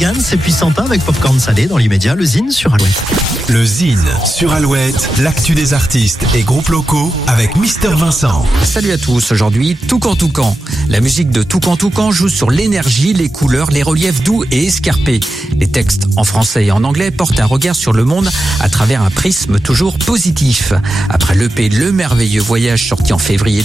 Yann, c'est Puissantin avec Popcorn Salé dans l'immédiat, le Zine sur Alouette. Le Zine sur Alouette, l'actu des artistes et groupes locaux avec Mister Vincent. Salut à tous, aujourd'hui Toucan Toucan. La musique de Toucan Toucan joue sur l'énergie, les couleurs, les reliefs doux et escarpés. Les textes en français et en anglais portent un regard sur le monde à travers un prisme toujours positif. Après l'EP Le Merveilleux Voyage sorti en février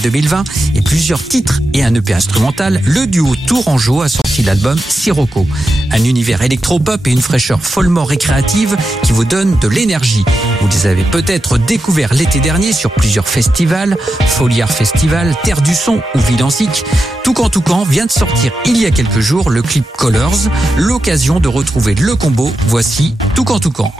2020 et plusieurs titres et un EP instrumental, le duo Tourangeau a sorti l'album Sirocco. Un univers électropop et une fraîcheur follement récréative qui vous donne de l'énergie. Vous les avez peut-être découverts l'été dernier sur plusieurs festivals, Foliard Festival, Terre du Son ou Vidansique. Toucan Toucan vient de sortir il y a quelques jours le clip Colors, l'occasion de retrouver le combo. Voici Toucan Toucan.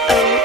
Every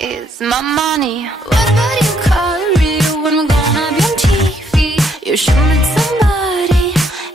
is my money. What about you, Kyrie? When we're gonna be on TV, you should meet somebody.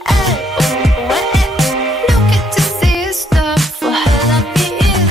Hey, oh, hey, oh. hey. No get to see stuff for how that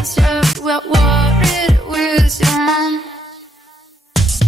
is. Yeah, we're worried with your mom.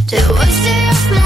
Did we stay off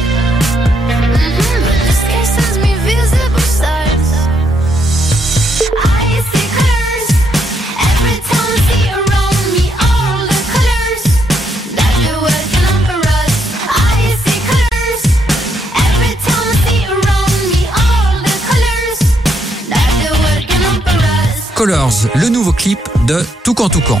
Colors, le nouveau clip de Toucan Toucan.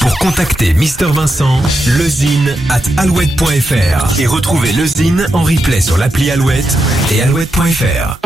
Pour contacter Mister Vincent, lezine at alouette.fr et retrouver le Zine en replay sur l'appli Alouette et alouette.fr.